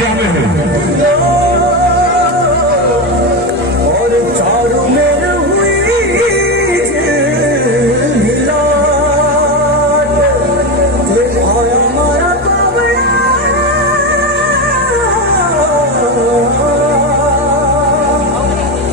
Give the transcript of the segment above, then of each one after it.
यह महल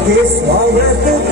This moment.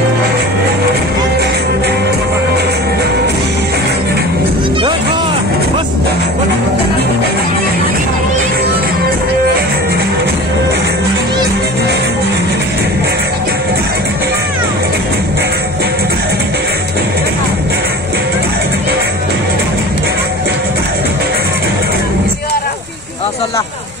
真的